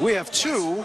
We have two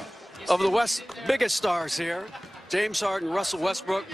of the West biggest stars here, James Harden, and Russell Westbrook.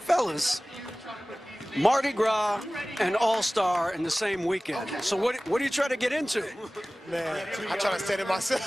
Fellas, Mardi Gras and All-Star in the same weekend. So what, what do you try to get into? Man, I try to stay to myself,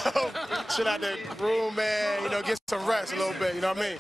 chill out the room, man, you know, get some rest a little bit, you know what I mean?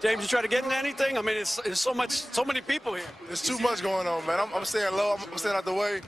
James, you try to get into anything? I mean, it's, it's so much, so many people here. There's too much going on, man. I'm, I'm staying low. I'm, I'm staying out the way.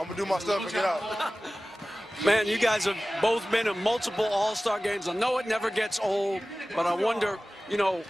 I'm gonna do my stuff and get out. Man, you guys have both been in multiple All-Star games. I know it never gets old, but I wonder, you know,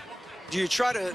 do you try to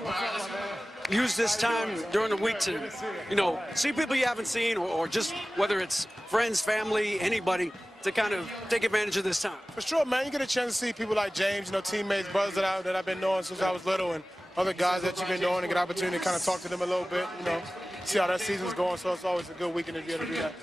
use this time during the week to, you know, see people you haven't seen or, or just whether it's friends, family, anybody, to kind of take advantage of this time? For sure, man, you get a chance to see people like James, you know, teammates, brothers that, I, that I've been knowing since I was little and other guys that you've been knowing and get an opportunity to kind of talk to them a little bit, you know, see how that season's going. So it's always a good weekend to be able to do that.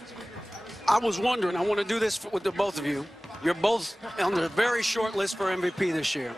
I was wondering, I want to do this with the both of you. You're both on the very short list for MVP this year.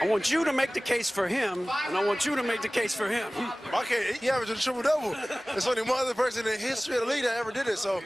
I want you to make the case for him, and I want you to make the case for him. Okay, he averaged a triple double. There's only one other person in history of the league that ever did it. So,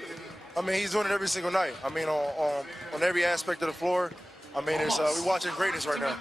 I mean, he's doing it every single night. I mean, on on, on every aspect of the floor. I mean, it's uh, we're watching greatness right now.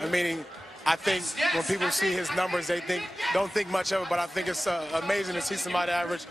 I mean, I think when people see his numbers, they think don't think much of it, but I think it's uh, amazing to see somebody average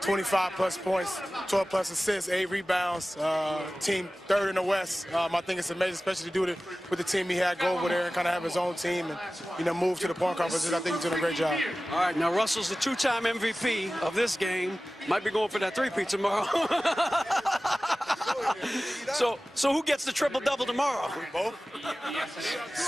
25 plus points, 12 plus assists, eight rebounds, uh, team third in the West. Um, I think it's amazing, especially to do it with the team he had go over there and kind of have his own team and you know move to the point conferences. I think he's doing a great job. All right, now Russell's the two-time MVP of this game. Might be going for that three-peat tomorrow. so, so who gets the triple double tomorrow? Both.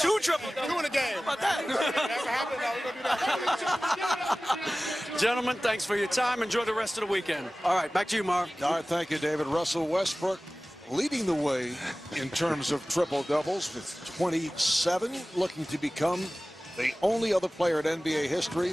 Two triple double. Two in a game. How about that? Gentlemen, thanks for your time. Enjoy the rest of the weekend. All right, back to you, Marv. All right, thank you, David. Russell Westbrook leading the way in terms of triple doubles with 27, looking to become the only other player in NBA history,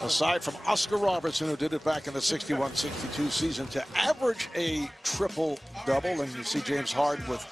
aside from Oscar Robertson, who did it back in the 61-62 season, to average a triple double. And you see James Harden with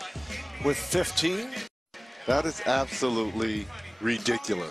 with 15. That is absolutely ridiculous.